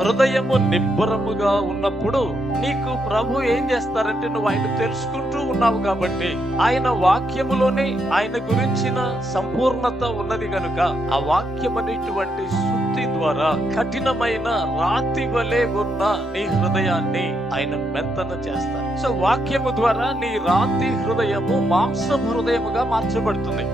హృదయము నిబ్బరముగా ఉన్నప్పుడు నీకు ప్రభు ఏం చేస్తారంటే నువ్వు ఆయన తెలుసుకుంటూ ఉన్నావు కాబట్టి ఆయన వాక్యములోనే ఆయన గురించిన సంపూర్ణత ఉన్నది గనుక ఆ వాక్యం అనేటువంటి శుద్ధి ద్వారా కఠినమైన రాతి వలె ఉన్న నీ హృదయాన్ని ఆయన మెత్తన చేస్తారు. సో వాక్యము ద్వారా నీ రాతి హృదయము మాంసపు హృదయముగా మార్చబడుతుంది.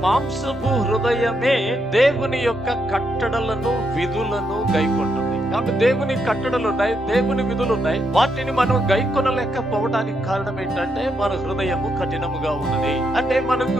మాంసపు హృదయమే దేవుని యొక్క కట్టడలను విధులను గైకొంటుంది. కాబట్టి దేవుని కట్టడలు ఉన్నాయి దేవుని విధులు ఉన్నాయి వాటిని మనం గైకొనలేకపోవడానికి కారణం ఏంటంటే మన హృదయము కఠినముగా ఉన్నది. అంటే మనకు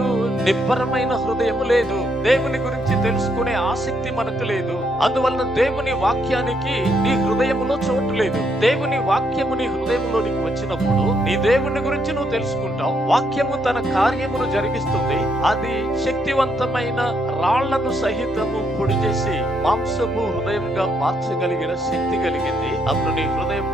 నిబ్బరమైన హృదయము లేదు. దేవుని గురించి తెలుసుకునే ఆసక్తి మనకు లేదు. అందువలన దేవుని వాక్యానికి నీ హృదయములో చోటు లేదు. దేవుని వాక్యము నీ హృదయంలోనికి వచ్చినప్పుడు నీ దేవుని గురించి నువ్వు తెలుసుకుంటావు. వాక్యము తన కార్యమును జరిగిస్తుంది. అది శక్తివంతమైన రాళ్ళను సహితము పొడి చేసి మాంసము హృదయంగా మార్చగలిగిన శక్తి కలిగింది. అప్పుడు నీ హృదయం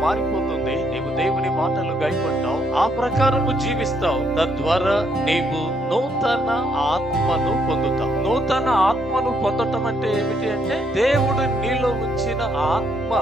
మారిపోతుంది. నీవు దేవుని మాటలు గైకొంటావు ఆ ప్రకారము జీవిస్తావు. తద్వారా నీవు నూతన ఆత్మను పొందుతావు. నూతన ఆత్మను పొందటం అంటే ఏమిటి అంటే దేవుడు నీలో ఉంచిన ఆత్మ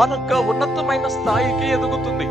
మనకు ఉన్నతమైన స్థాయికి ఎదుగుతుంది.